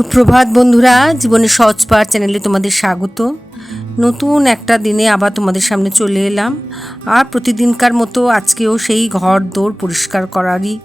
সুপ্রভাত বন্ধুরা, জীবনের সহজ পার চ্যানেলে তোমাদের স্বাগত। নতুন একটা দিনে আবার তোমাদের সামনে চলে এলাম। আর প্রতিদিনকার মতো আজকেও সেই ঘর দৌড় পরিষ্কার করারই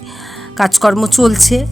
কাজকর্ম চলছে।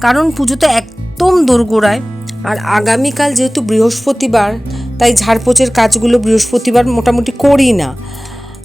কারণ পুজো তো একদম দোরগোড়ায় আর আগামীকাল যেহেতু বৃহস্পতিবার, তাই ঝাড়পোছের কাজগুলো বৃহস্পতিবার মোটামুটি করি না।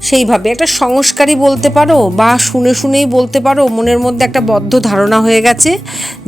সেইভাবে। একটা সংস্কারই বলতে পারো বা শুনে শুনেই বলতে পারো, মনের মধ্যে একটা বদ্ধ ধারণা হয়ে গেছে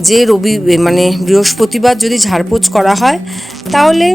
যে রবি মানে বৃহস্পতিবার যদি ঝাড়পোছ করা হয়, তাহলে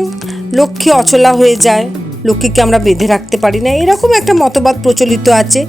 লক্ষ্মী অচলা হয়ে যায়, লক্ষ্মীকে আমরা বেঁধে রাখতে পারি না। এরকম একটা মতবাদ প্রচলিত আছে।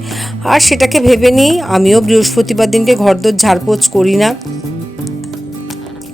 আর সেটাকে ভেবে নিই, আমিও বৃহস্পতিবার দিনকে ঘরদোর ঝাড়পোছ করি না।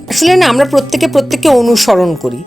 আসলে না, আমরা প্রত্যেকে প্রত্যেককে অনুসরণ করি।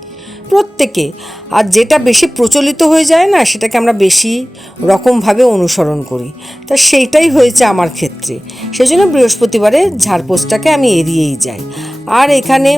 প্রত্যেকে আর যেটা বেশি প্রচলিত হয়ে যায় না, সেটাকে আমরা বেশি রকমভাবে অনুসরণ করি। তা সেইটাই হয়েছে আমার ক্ষেত্রে। সেই জন্য বৃহস্পতিবারে ঝাড়পোষটাকে আমি এড়িয়েই যাই। আর এখানে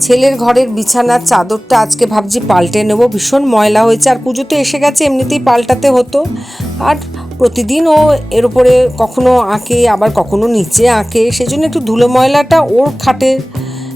ছেলের ঘরের বিছানার চাদরটা আজকে ভাবছি পাল্টে নেব। ভীষণ ময়লা হয়েছে, আর পুজো তো এসে গেছে, এমনিতেই পাল্টাতে হতো। আর প্রতিদিন ও এর উপরে কখনো আঁকে, আবার কখনো নিচে আঁকে। সেই জন্য একটু ধুলো ময়লাটা ওর খাটে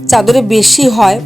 চাদরে বেশি হয়।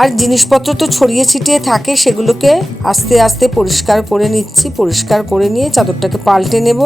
আর জিনিসপত্র তো ছড়িয়ে ছিটিয়ে থাকে, সেগুলোকে আস্তে আস্তে পরিষ্কার করে নিচ্ছি, পরিষ্কার করে নিয়ে চাদরটাকে পাল্টে নেব।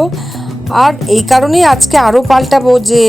আর এই কারণেই আজকে আরও পাল্টাবো যে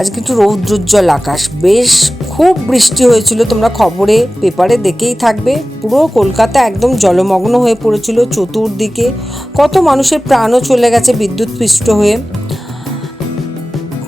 আজকে একটু রৌদ্রোজ্জ্বল আকাশ। বেশ খুব বৃষ্টি হয়েছিল, তোমরা খবরে, পেপারে দেখেই থাকবে। পুরো কলকাতা একদম জলমগ্ন হয়ে পড়েছিল চতুর্দিকে। কত মানুষের প্রাণও চলে গেছে বিদ্যুৎ পৃষ্ঠ হয়ে।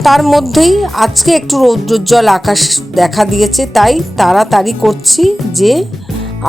তার মধ্যেই আজকে একটু রৌদ্রোজ্জ্বল আকাশ দেখা দিয়েছে, তাই তাড়াতাড়ি করছি যে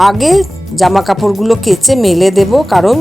আগে জামা কাপড়গুলো কেচে মেলে দেব, কারণ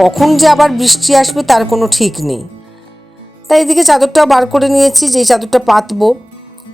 কখন যে আবার বৃষ্টি আসবে তার কোনো ঠিক নেই। তাই এদিকে চাদরটা বার করে নিয়েছি যে চাদরটা পাতবো।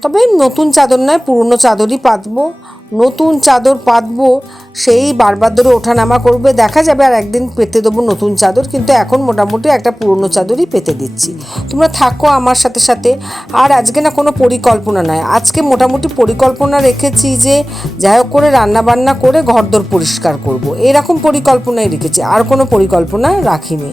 তবে নতুন চাদর নয়, পুরনো চাদরই পাতবো। নতুন চাদর পাতবো, সেই বারবার ধরে ওঠানামা করবে। দেখা যাবে আর একদিন পেতে দেবো নতুন চাদর, কিন্তু এখন মোটামুটি একটা পুরনো চাদরই পেতে দিচ্ছি। তোমরা থাকো আমার সাথে সাথে। আর আজকে না কোনো পরিকল্পনা নয়। আজকে মোটামুটি পরিকল্পনা রেখেছি যে, যাই হোক করে রান্না বান্না করে ঘরদোর পরিষ্কার করব। এরকম পরিকল্পনাই রেখেছি। আর কোনো পরিকল্পনা রাখিনি।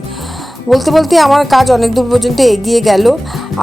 বলতে বলতে আমার কাজ অনেক দূর পর্যন্ত এগিয়ে গেল।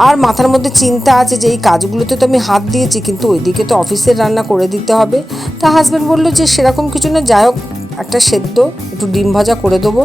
আর মাথার মধ্যে চিন্তা আছে যে এই কাজগুলোতে তো আমি হাত দিয়েছি, কিন্তু ওইদিকে তো অফিসের রান্না করে দিতে হবে। তা হাজব্যান্ড বলল যে সেরকম কিছু না, যাই হোক, একটা সেদ্ধ, একটু ডিম ভাজা করে দেবো।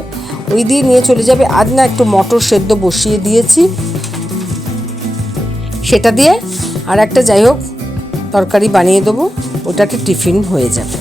ওই দিয়ে নিয়ে চলে যাবে। আজ না একটু মটর সেদ্ধ বসিয়ে দিয়েছি। সেটা দিয়ে আর একটা যাই হোক, তরকারি বানিয়ে দেবো। ওটা একটা টিফিন হয়ে যাবে।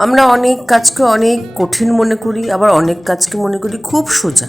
আমরা অনেক কাজকে অনেক কঠিন মনে করি, আবার অনেক কাজকে মনে করি খুব সোজা।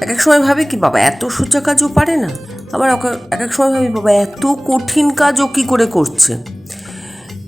এক এক সময় ভাবি কি, বাবা, এত সোজা কাজও পারে না। আবার এক- এক সময় ভাবি, বাবা, এত কঠিন কাজ ও কী করে করছে?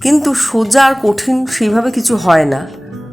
কিন্তু সোজা আর কঠিন সেইভাবে কিছু হয় না।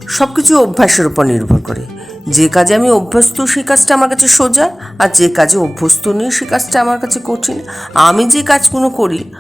সব কিছু অভ্যাসের উপর নির্ভর করে। যে কাজে আমি অভ্যস্ত সেই কাজটা আমার কাছে সোজা, আর যে কাজে অভ্যস্ত নেই সেই কাজটা আমার কাছে কঠিন। আমি যে কাজগুলো করি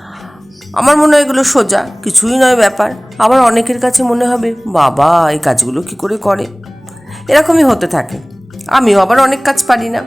আমার মনে হয় এগুলো সোজা, কিছুই নয় ব্যাপার। আবার অনেকের কাছে মনে হবে, বাবা, এই কাজগুলো কি করে করে? এরকমই হতে থাকে। আমিও আবার অনেক কাজ পারি না।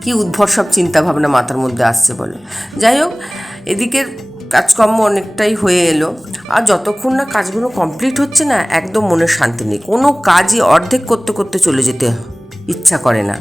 কি উদ্ভর সব চিন্তা ভাবনা মাথার মধ্যে আসছে বলে। যাই হোক, এদিকের কাজকর্ম অনেকটাই হয়ে এলো। আর যতক্ষণ না কাজগুলো কমপ্লিট হচ্ছে না, একদম মনের শান্তি নেই। কোনো কাজই অর্ধেক করতে করতে চলে যেতে ইচ্ছা করে না।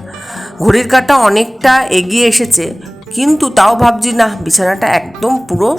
ঘড়ির কাটা অনেকটা এগিয়ে এসেছে কিন্তু তাও ভাবছি, না, বিছানাটা একদম পুরো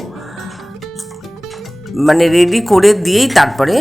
মানে রেডি করে দিয়েই তারপরে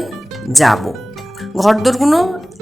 যাব। ঘরদোরগুলো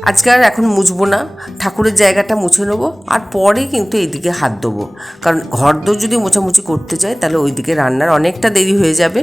আজকে আর এখন মুছবো না, ঠাকুরের জায়গাটা মুছে নেব আর পরে কিন্তু এইদিকে হাত দেবো কারণ ঘরদোর যদি মোছামুছি করতে চাই তাহলে ওইদিকে রান্নার অনেকটা দেরি হয়ে যাবে।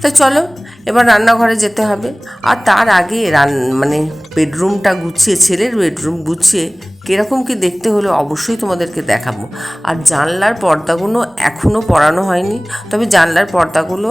তা চলো, এবার রান্নাঘরে যেতে হবে। আর তার আগে রান মানে বেডরুমটা গুছিয়ে, ছেলের বেডরুম গুছিয়ে কীরকম কি দেখতে হলে অবশ্যই তোমাদেরকে দেখাবো। আর জানলার পর্দাগুলো এখনও পরানো হয়নি, তবে জানলার পর্দাগুলো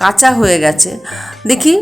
কাঁচা হয়ে গেছে। দেখি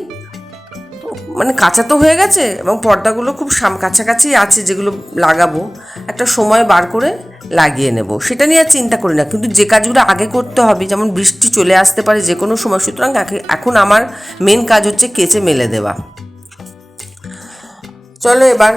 মানে কাঁচা তো হয়ে গেছে এবং পর্দাগুলো খুব সাম, কাছাকাছি আছে যেগুলো লাগাবো। একটা সময় বার করে লাগিয়ে নেব। সেটা নিয়ে আর চিন্তা করি না, কিন্তু যে কাজগুলো আগে করতে হবে, যেমন বৃষ্টি চলে আসতে পারে যে কোনো সময়, সুতরাং এখন আমার মেন কাজ হচ্ছে কেচে মেলে দেওয়া। চলো এবার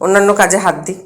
অন্যান্য কাজে হাত দিই।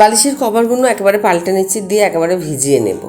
বালিশের কভারগুলো একেবারে পাল্টে নিচ্ছি, দিয়ে একেবারে ভিজিয়ে নেব।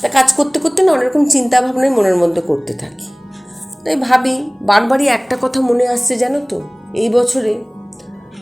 তা কাজ করতে করতে না অনেক রকম চিন্তা ভাবনাই মনের মধ্যে করতে থাকি। তাই ভাবি, বারবারই একটা কথা মনে আসছে জানো তো? এই বছরে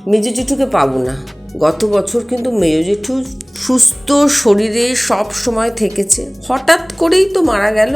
মেজো জেঠুকে পাবো না। গত বছর কিন্তু মেজো জেঠু সুস্থ শরীরে সব সময় থেকেছে। হঠাৎ করেই তো মারা গেল।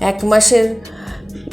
এক মাসের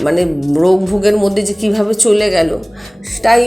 মানে রোগ ভোগের মধ্যে যে কীভাবে চলে গেল তাই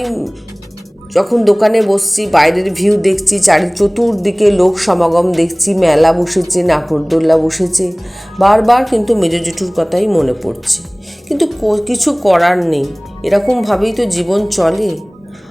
যখন দোকানে বসছি, বাইরের ভিউ দেখছি, চারি চতুর্দিকে লোক সমাগম দেখছি, মেলা বসেছে নাকরদোল্লা বসেছে, বারবার কিন্তু মেজো জেঠুর কথাই মনে পড়ছে। কিন্তু কিছু করার নেই এরকমভাবেই তো জীবন চলে।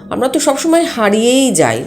আমরা তো সবসময় হারিয়েই যাই।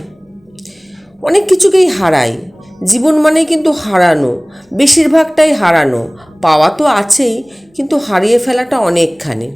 অনেক কিছুকেই হারাই। জীবন মানেই কিন্তু হারানো, বেশিরভাগটাই হারানো। পাওয়া তো আছেই, কিন্তু হারিয়ে ফেলাটা অনেকখানি।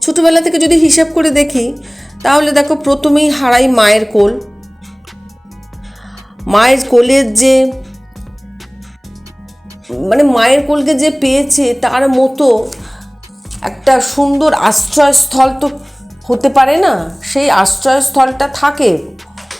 ছোটোবেলা থেকে যদি হিসাব করে দেখি তাহলে দেখো প্রথমেই হারাই মায়ের কোল। মায়ের কোলের যে মানে মায়ের কোলকে যে পেয়েছে তার মতো একটা সুন্দর আশ্রয়স্থল তো হতে পারে না। সেই আশ্রয়স্থলটা থাকে।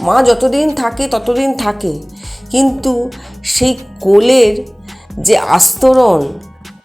মা যতদিন থাকে ততদিন থাকে। কিন্তু সেই কোলের যে আস্তরণ,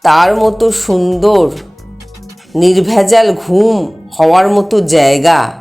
তার মতো সুন্দর, নির্ভেজাল ঘুম হওয়ার মতো জায়গা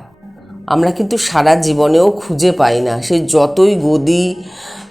আমরা কিন্তু সারা জীবনেও খুঁজে পাই না। সে যতই গদি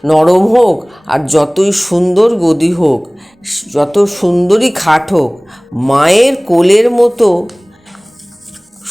নরম হোক আর যতই সুন্দর গদি হোক, যত সুন্দরী খাট হোক, মায়ের কোলের মতো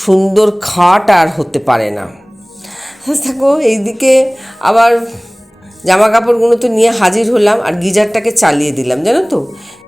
সুন্দর খাট আর হতে পারে না। দেখো, এইদিকে আবার জামা কাপড়গুলো তো নিয়ে হাজির হলাম আর গিজারটাকে চালিয়ে দিলাম, জানো তো?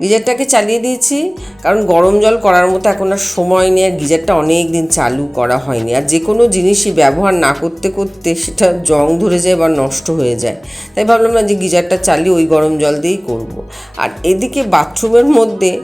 গিজারটাকে চালিয়ে দিয়েছি। কারণ গরম জল করার মতো এখন আর সময় নেই, আর গিজারটা অনেক দিন চালু করা হয়নি। আর যে কোনো জিনিসই ব্যবহার না করতে করতে সেটা জং ধরে যায় বা নষ্ট হয়ে যায়। তাই ভাবলাম না যে গিজারটা চালিয়ে ওই গরম জল দিয়েই করব। আর এদিকে বাথরুমের মধ্যে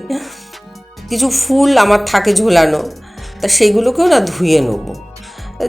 কিছু ফুল আমার থাকে ঝোলানো, তা সেইগুলোকেও না ধুয়ে নেব।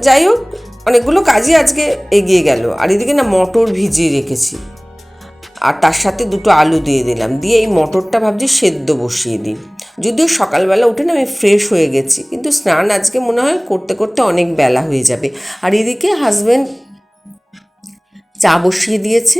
যাই হোক, অনেকগুলো কাজই আজকে এগিয়ে গেল। আর এদিকে না মটর ভিজিয়ে রেখেছি। আর তার সাথে দুটো আলু দিয়ে দিলাম। দিয়ে এই মটরটা ভাবছি সেদ্ধ বসিয়ে দিই। যদিও সকালবেলা উঠে না আমি ফ্রেশ হয়ে গেছি, কিন্তু স্নান আজকে মনে হয় করতে করতে অনেক বেলা হয়ে যাবে। আর এদিকে হাজব্যান্ড চা বসিয়ে দিয়েছে।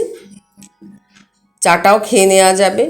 চাটাও খেয়ে নেওয়া যাবে।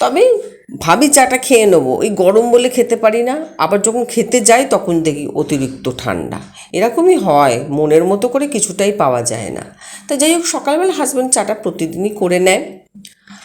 তবে ভাবি চাটা খেয়ে নেব। ওই গরম বলে খেতে পারি না, আবার যখন খেতে যাই তখন দেখি অতিরিক্ত ঠান্ডা। এরকমই হয়, মনের মতো করে কিছুটাই পাওয়া যায় না। তা যাই হোক, সকালবেলা হাজব্যান্ড চাটা প্রতিদিনই করে নেয়।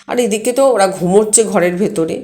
আর এদিকে তো ওরা ঘুমোচ্ছে ঘরের ভেতরে।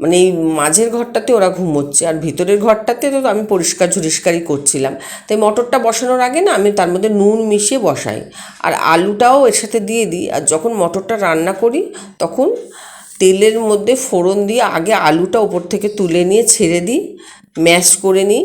মানে এই মাঝের ঘরটাতে ওরা ঘুমোচ্ছে, আর ভিতরের ঘরটাতে তো আমি পরিষ্কার ঝরিষ্কারই করছিলাম। তাই মটরটা বসানোর আগে না আমি তার মধ্যে নুন মিশিয়ে বসাই। আর আলুটাও এর সাথে দিয়ে দিই, আর যখন মটরটা রান্না করি তখন তেলের মধ্যে ফোড়ন দিয়ে আগে আলুটা ওপর থেকে তুলে নিয়ে ছেড়ে দিই, ম্যাশ করে নিই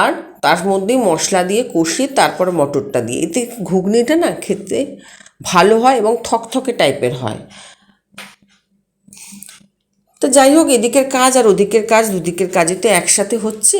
আর তার মধ্যেই মশলা দিয়ে কষিয়ে তারপর মটরটা দিই। এতে ঘুগনিটা না খেতে ভালো হয় এবং থকথকে টাইপের হয়। তো যাই হোক, এদিকের কাজ আর ওদিকের কাজ দুদিকের কাজই তো একসাথে হচ্ছে।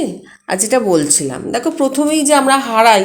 আর যেটা বলছিলাম, দেখো প্রথমেই যে আমরা হারাই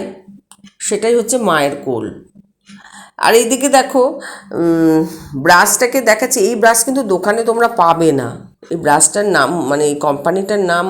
সেটাই হচ্ছে মায়ের কোল। আর এইদিকে দেখো ব্রাশটাকে দেখাচ্ছে, এই ব্রাশ কিন্তু দোকানে তোমরা পাবে না। এই ব্রাশটার নাম মানে এই কোম্পানিটার নাম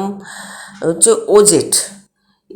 হচ্ছে ওজেট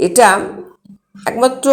এটা একমাত্র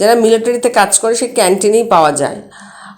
যারা মিলিটারিতে কাজ করে, সেই ক্যান্টিনেই পাওয়া যায়।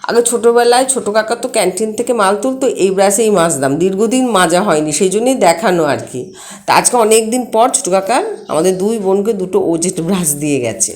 আগে ছোটোবেলায় ছোটো কাকা তো ক্যান্টিন থেকে মাল তুলতো, এই ব্রাশেই মাজতাম দীর্ঘদিন মাজা হয়নি, সেই জন্যই দেখানো আর কি। তা আজকে অনেক দিন পর ছোটো কাকা আমাদের দুই বোনকে দুটো ওজেট ব্রাশ দিয়ে গেছে।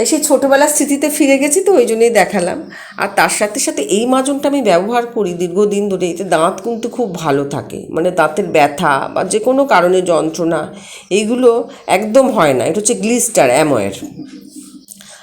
তাই সেই ছোটোবেলার স্মৃতিতে ফিরে গেছি তো, ওই জন্যই দেখালাম। আর তার সাথে সাথে এই মাজনটা আমি ব্যবহার করি দীর্ঘদিন ধরে, এতে দাঁত কিন্তু খুব ভালো থাকে। মানে দাঁতের ব্যথা বা যে কোনো কারণে যন্ত্রণা এইগুলো একদম হয় না। এটা হচ্ছে গ্লিস্টার, অ্যাময়ের।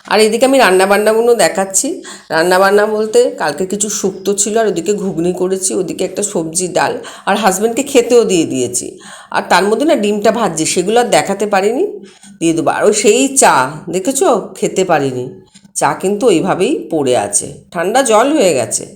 আর এদিকে আমি রান্নাবান্নাগুলো দেখাচ্ছি। রান্নাবান্না বলতে কালকে কিছু শুক্তো ছিল, আর ওদিকে ঘুগনি করেছি, ওদিকে একটা সবজি, ডাল, আর হাজব্যান্ডকে খেতেও দিয়ে দিয়েছি। আর তার মধ্যে না ডিমটা ভাজছি, সেগুলো আর দেখাতে পারিনি। দিয়ে দেবো। আর ওই সেই চা, দেখেছ? খেতে পারিনি। চা কিন্তু ওইভাবেই পড়ে আছে। ঠান্ডা জল হয়ে গেছে।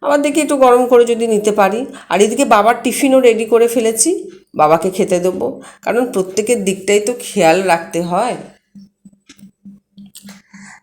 আবার দেখি একটু গরম করে যদি নিতে পারি। আর এদিকে বাবার টিফিনও রেডি করে ফেলেছি। বাবাকে খেতে দেবো। কারণ প্রত্যেকের দিকটাই তো খেয়াল রাখতে হয়।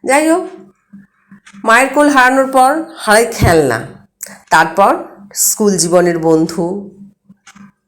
যাই হোক, মায়ের কোল হারানোর পর হারাই খেলনা। তারপর স্কুল জীবনের বন্ধু,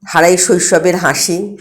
হারাই শৈশবের হাসি।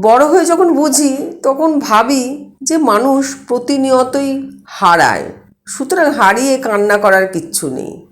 বড় হয়ে যখন বুঝি, তখন ভাবি যে মানুষ প্রতিনিয়তই হারায়। সুতরাং হারিয়ে কান্না করার কিচ্ছু নেই।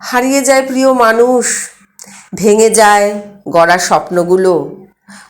হারিয়ে যায় প্রিয় মানুষ, ভেঙে যায় গড়া স্বপ্নগুলো।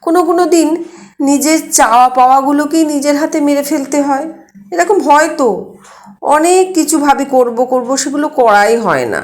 কোনো কোনো দিন নিজের চাওয়া পাওয়াগুলোকেই নিজের হাতে মেরে ফেলতে হয়। এরকম হয় তো। অনেক কিছু ভাবি করব করব, সেগুলো করাই হয় না।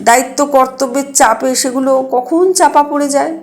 দায়িত্ব, কর্তব্যের চাপে সেগুলো কখন চাপা পড়ে যায়?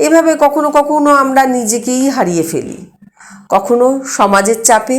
এভাবে কখনো কখনো আমরা নিজেকেই হারিয়ে ফেলি। কখনো সমাজের চাপে,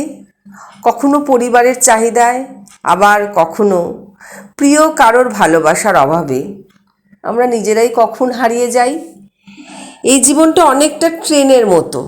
কখনো পরিবারের চাহিদায়, আবার কখনো প্রিয় কারোর ভালোবাসার অভাবে আমরা নিজেরাই কখন হারিয়ে যাই? এই জীবনটা অনেকটা ট্রেনের মতো।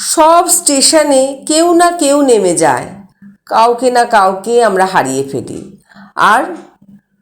সব স্টেশনে কেউ না কেউ নেমে যায়। কাউকে না কাউকে আমরা হারিয়ে ফেলি। আর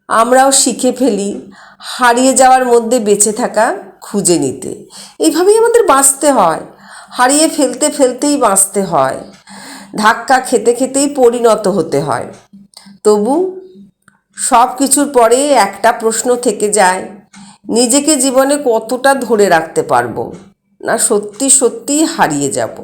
আমরাও শিখে ফেলি হারিয়ে যাওয়ার মধ্যে বেঁচে থাকা খুঁজে নিতে। এইভাবেই আমাদের বাঁচতে হয়। হারিয়ে ফেলতে ফেলতেই বাঁচতে হয়। ধাক্কা খেতে খেতেই পরিণত হতে হয়। তবু সব কিছুর পরে একটা প্রশ্ন থেকে যায়, নিজেকে জীবনে কতটা ধরে রাখতে পারব? না সত্যি সত্যিই হারিয়ে যাব?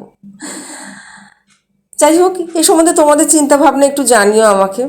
যাই হোক, এ সম্বন্ধে তোমাদের চিন্তাভাবনা একটু জানিও আমাকে।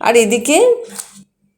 আর এদিকে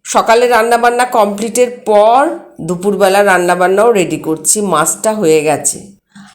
সকালে রান্নাবান্না কমপ্লিটের পর দুপুরবেলা রান্নাবান্নাও রেডি করছি, মাছটা হয়ে গেছে।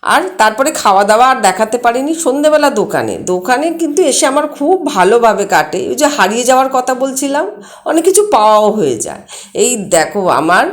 আর তারপরে খাওয়া দাওয়া আর দেখাতে পারিনি সন্ধেবেলা দোকানে। দোকানে কিন্তু এসে আমার খুব ভালোভাবে কাটে। ওই যে হারিয়ে যাওয়ার কথা বলছিলাম, অনেক কিছু পাওয়াও হয়ে যায়। এই দেখো আমার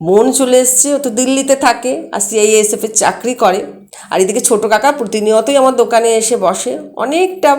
মন চলে এসছে, ও তো দিল্লিতে থাকে আর সিআইএসএফ এর চাকরি করে। আর এদিকে ছোটো কাকা প্রতিনিয়তই আমার দোকানে এসে বসে। অনেকটা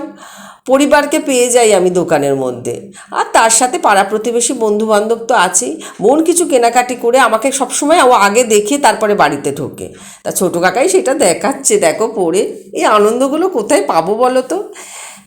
পরিবারকে পেয়ে যাই আমি দোকানের মধ্যে। আর তার সাথে পাড়া প্রতিবেশী বন্ধু বান্ধব তো আছেই। বোন কিছু কেনাকাটি করে আমাকে সবসময় ও আগে দেখে তারপরে বাড়িতে ঢোকে। তা ছোটো কাকাই সেটা দেখাচ্ছে, দেখো পরে এই আনন্দগুলো কোথায় পাবো বলো তো?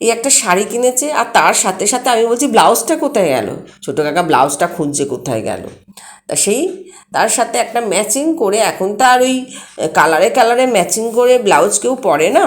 এই একটা শাড়ি কিনেছে আর তার সাথে সাথে আমি বলছি, ব্লাউজটা কোথায় গেল? ছোটো কাকা, ব্লাউজটা খুঁজছে কোথায় গেল? তা সেই তার সাথে একটা ম্যাচিং করে, এখন তো আর ওই কালারে কালারে ম্যাচিং করে ব্লাউজ কেউ পরে না।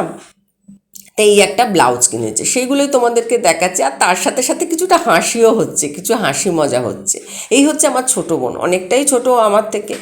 এই একটা ব্লাউজ কিনেছে। সেইগুলোই তোমাদেরকে দেখাচ্ছে। আর তার সাথে সাথে কিছুটা হাসিও হচ্ছে, কিছু হাসি মজা হচ্ছে। এই হচ্ছে আমার ছোটো বোন, অনেকটাই ছোট আমার থেকে।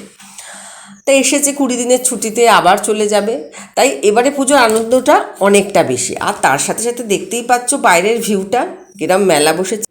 তাই এসেছে কুড়ি দিনের ছুটিতে, আবার চলে যাবে। তাই এবারে পুজোর আনন্দটা অনেকটা বেশি। আর তার সাথে সাথে দেখতেই পাচ্ছ বাইরের ভিউটা কিরম মেলা বসেছে।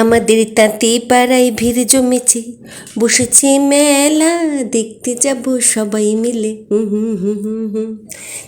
আমাদের তাঁতি পাড়ায় ভিড় জমেছে। বসেছে মেলা, দেখতে যাব সবাই মিলে।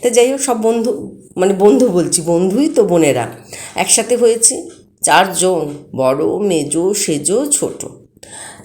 তা যাই হোক, সব বন্ধু মানে বন্ধু বলছি, বন্ধুই তো বোনেরা। একসাথে হয়েছে চারজন, বড়, মেজো, সেজো, ছোট।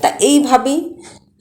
তা এইভাবেই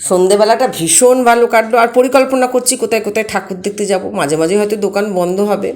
সন্ধেবেলাটা ভীষণ ভালো কাটলো। আর পরিকল্পনা করছি কোথায় কোথায় ঠাকুর দেখতে যাব। মাঝে মাঝে হয়তো দোকান বন্ধ হবে।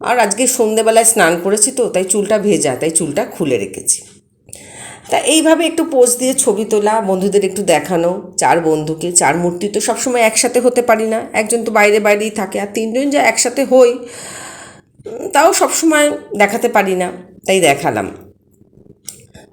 আর আজকে সন্ধেবেলায় স্নান করেছি তো, তাই চুলটা ভেজা, তাই চুলটা খুলে রেখেছি। তা এইভাবে একটু পোজ দিয়ে ছবি তোলা, বন্ধুদের একটু দেখানো, চার বন্ধুকে, চার মূর্তি তো সবসময় একসাথে হতে পারি না। একজন তো বাইরে বাইরেই থাকে আর তিনজন যা একসাথে হই তাও সবসময় দেখাতে পারি না, তাই দেখালাম।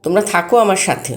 তোমরা থাকো আমার সাথে।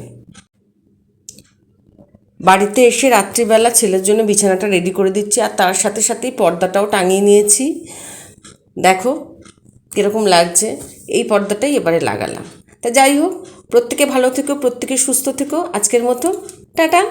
বাড়িতে এসে রাত্রিবেলা ছেলের জন্য বিছানাটা রেডি করে দিচ্ছি আর তার সাথে সাথেই পর্দাটাও টাঙিয়ে নিয়েছি। দেখো কীরকম লাগছে, এই পর্দাটাই এবারে লাগালাম। তা যাই হোক প্রত্যেকে ভালো থেকো প্রত্যেকে সুস্থ থেকো। আজকের মতো টাটা।